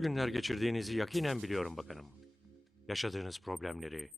günler geçirdiğinizi yakinen biliyorum bakanım. Yaşadığınız problemleri,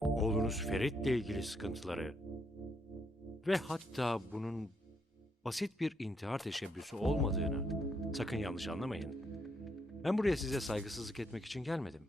oğlunuz Ferit'le ilgili sıkıntıları ve hatta bunun basit bir intihar teşebbüsü olmadığını sakın yanlış anlamayın. Ben buraya size saygısızlık etmek için gelmedim.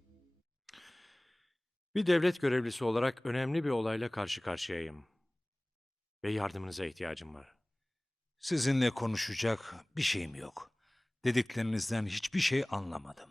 Bir devlet görevlisi olarak önemli bir olayla karşı karşıyayım. Ve yardımınıza ihtiyacım var. Sizinle konuşacak bir şeyim yok. Dediklerinizden hiçbir şey anlamadım.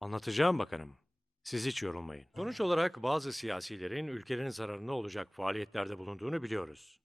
Anlatacağım bakanım. Siz hiç yorulmayın. Sonuç olarak bazı siyasilerin ülkenin zararına olacak faaliyetlerde bulunduğunu biliyoruz.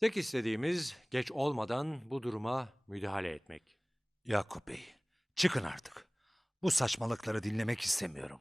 Tek istediğimiz geç olmadan bu duruma müdahale etmek. Yakup Bey, çıkın artık. Bu saçmalıkları dinlemek istemiyorum.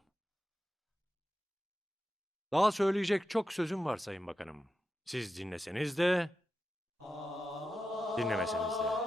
Daha söyleyecek çok sözüm var Sayın Bakanım. Siz dinleseniz de, dinlemeseniz de.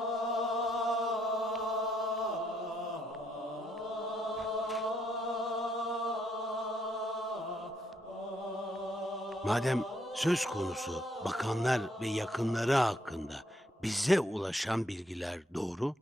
Madem söz konusu bakanlar ve yakınları hakkında bize ulaşan bilgiler doğru,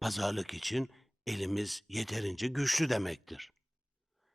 pazarlık için elimiz yeterince güçlü demektir.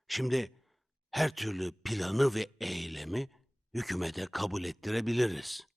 Şimdi her türlü planı ve eylemi hükümete kabul ettirebiliriz.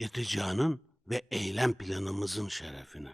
Yatacağının ve eylem planımızın şerefine.